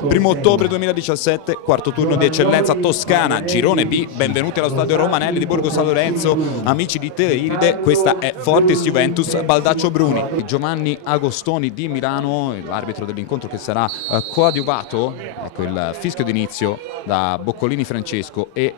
Primo ottobre 2017, quarto turno di eccellenza Toscana, girone B, benvenuti allo stadio Romanelli di Borgo San Lorenzo, amici di Teleiride, questa è Fortis Juventus Baldaccio Bruni. Giovanni Agostoni di Milano, l'arbitro dell'incontro che sarà eh, coadiuvato, ecco il fischio d'inizio da Boccolini Francesco e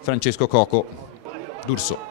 Francesco Coco D'Urso.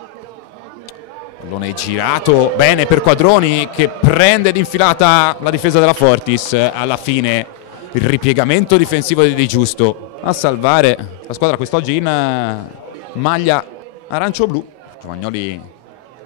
Pallone girato bene per Quadroni che prende d'infilata la difesa della Fortis alla fine il ripiegamento difensivo di Di Giusto a salvare la squadra quest'oggi in eh, maglia arancio-blu. Giovagnoli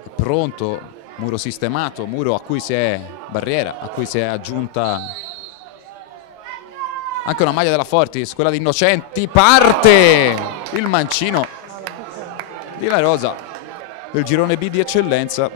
è pronto, muro sistemato, muro a cui si è barriera, a cui si è aggiunta anche una maglia della Fortis, quella di Innocenti, parte il mancino di La Rosa del girone B di eccellenza.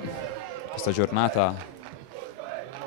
Questa giornata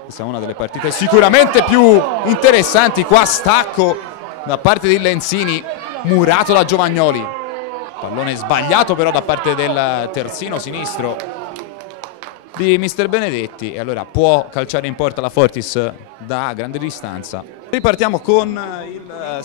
questa è una delle partite sicuramente più interessanti. Qua stacco da parte di Lenzini, murato da Giovagnoli. Pallone sbagliato però da parte del terzino sinistro di Mister Benedetti. E allora può calciare in porta la Fortis da grande distanza. Ripartiamo con il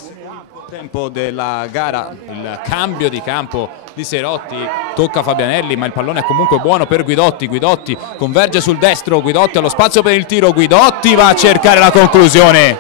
tempo della gara, il cambio di campo di Serotti, tocca Fabianelli ma il pallone è comunque buono per Guidotti, Guidotti converge sul destro, Guidotti allo spazio per il tiro, Guidotti va a cercare la conclusione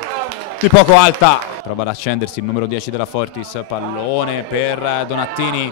di poco alta, prova ad accendersi il numero 10 della Fortis, pallone per Donattini,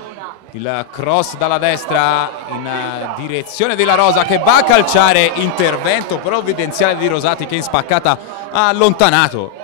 il cross dalla destra in direzione della Rosa che va a calciare intervento provvidenziale di Rosati che in spaccata ha allontanato.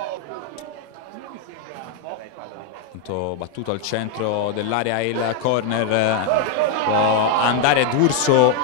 Battuto al centro dell'area il corner. Può andare D'Urso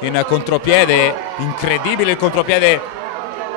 in contropiede. Incredibile il contropiede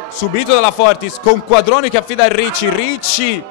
subito dalla Fortis con Quadroni che affida il Ricci. Ricci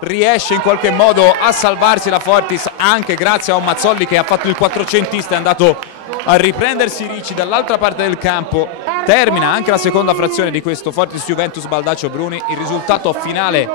riesce in qualche modo a salvarsi la Fortis anche grazie a un Mazzolli che ha fatto il quattrocentista è andato a riprendersi Ricci dall'altra parte del campo. Termina anche la seconda frazione di questo Fortis Juventus Baldaccio Bruni. Il risultato finale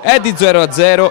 è di 0 a 0